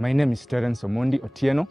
My name is Terence Omondi Otieno,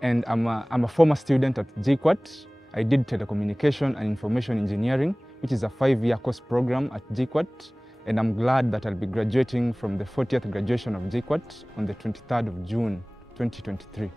and I'm a, I'm a former student at JKUAT. I did telecommunication and information engineering, which is a five-year course program at JKUAT, and I'm glad that I'll be graduating from the 40th graduation of JKUAT on the 23rd of June, 2023.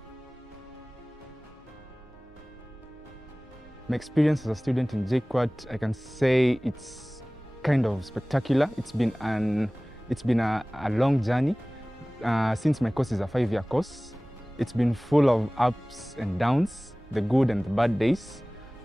My experience as a student in JKUAT, I can say it's kind of spectacular. It's been an it's been a, a long journey uh, since my course is a five-year course. It's been full of ups and downs, the good and the bad days.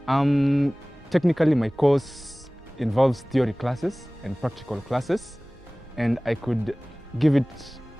Um, technically, my course involves theory classes and practical classes, and I could give it,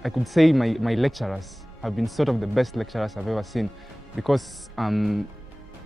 I could say my, my lecturers have been sort of the best lecturers I've ever seen because um,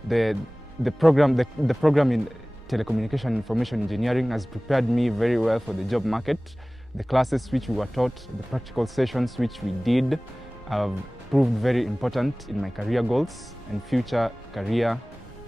the, the, program, the, the program in telecommunication information engineering has prepared me very well for the job market. The classes which we were taught, the practical sessions which we did have proved very important in my career goals and future career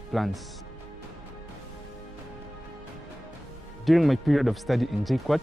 plans. During my period of study in JKUAT,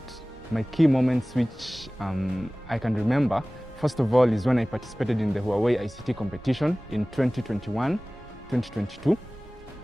my key moments which um, I can remember, first of all, is when I participated in the Huawei ICT competition in 2021-2022. Uh,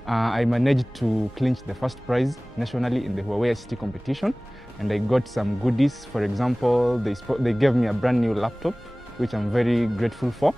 I managed to clinch the first prize nationally in the Huawei ICT competition and I got some goodies. For example, they, they gave me a brand new laptop, which I'm very grateful for.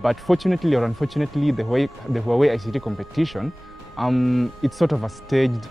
But fortunately or unfortunately, the Huawei, the Huawei ICT competition, um, it's sort of a staged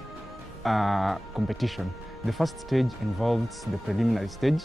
uh, competition. The first stage involves the preliminary stage.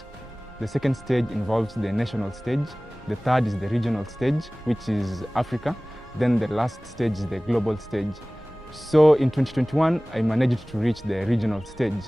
The second stage involves the national stage. The third is the regional stage, which is Africa. Then the last stage is the global stage. So in 2021, I managed to reach the regional stage.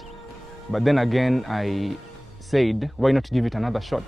But then again, I said, why not give it another shot?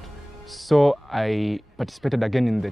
So I participated again in the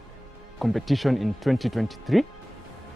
competition in 2023.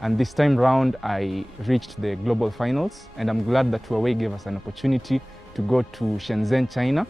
And this time round, I reached the global finals. And I'm glad that Huawei gave us an opportunity to go to Shenzhen, China,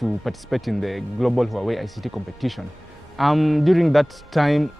to participate in the global Huawei ICT competition. Um, during that time,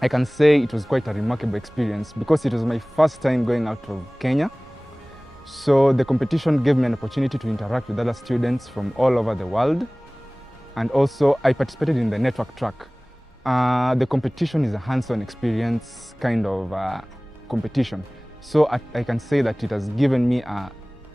I can say it was quite a remarkable experience because it was my first time going out of Kenya. So the competition gave me an opportunity to interact with other students from all over the world. And also I participated in the network track. Uh, the competition is a hands-on experience kind of uh, competition. So I, I, can say that it has given me a,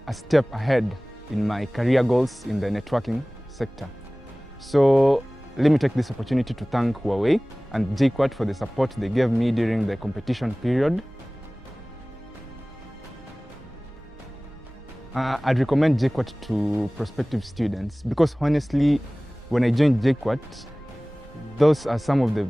a step ahead in my career goals in the networking sector. So let me take this opportunity to thank Huawei and JKUAT for the support they gave me during the competition period. Uh, I'd recommend JKUAT to prospective students because honestly, when I joined JKUAT, those are some of the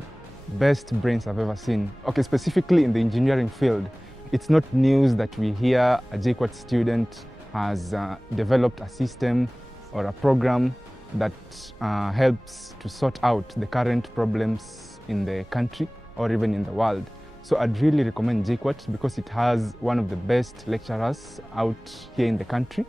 best brains I've ever seen. Okay, specifically in the engineering field, it's not news that we hear a JKUAT student has uh, developed a system or a program that uh, helps to sort out the current problems in the country or even in the world. So I'd really recommend JKUAT because it has one of the best lecturers out here in the country.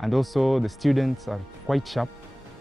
And also the students are quite sharp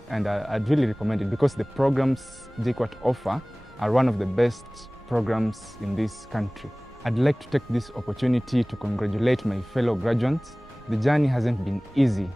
and I'd really recommend it because the programs JKUAT offer are one of the best programs in this country. I'd like to take this opportunity to congratulate my fellow graduates. The journey hasn't been easy.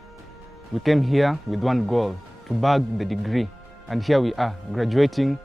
We came here with one goal, to bag the degree. And here we are, graduating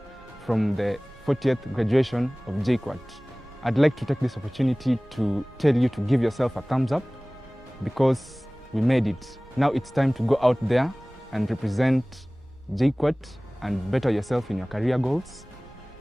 from the 40th graduation of JKUAT. I'd like to take this opportunity to tell you to give yourself a thumbs up because we made it. Now it's time to go out there and represent JKUAT and better yourself in your career goals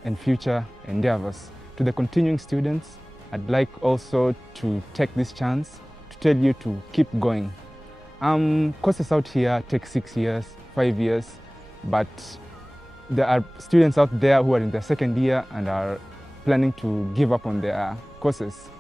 and future endeavors. To the continuing students, I'd like also to take this chance tell you to keep going. Um, courses out here take six years, five years, but there are students out there who are in their second year and are planning to give up on their courses.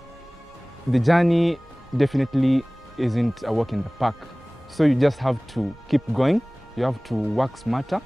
The journey definitely isn't a walk in the park. So you just have to keep going. You have to work smarter.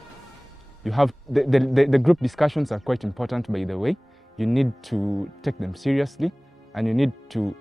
You have the, the, the, the group discussions are quite important, by the way. You need to take them seriously and you need to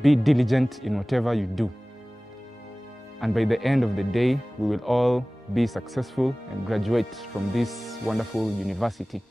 be diligent in whatever you do. And by the end of the day, we will all be successful and graduate from this wonderful university.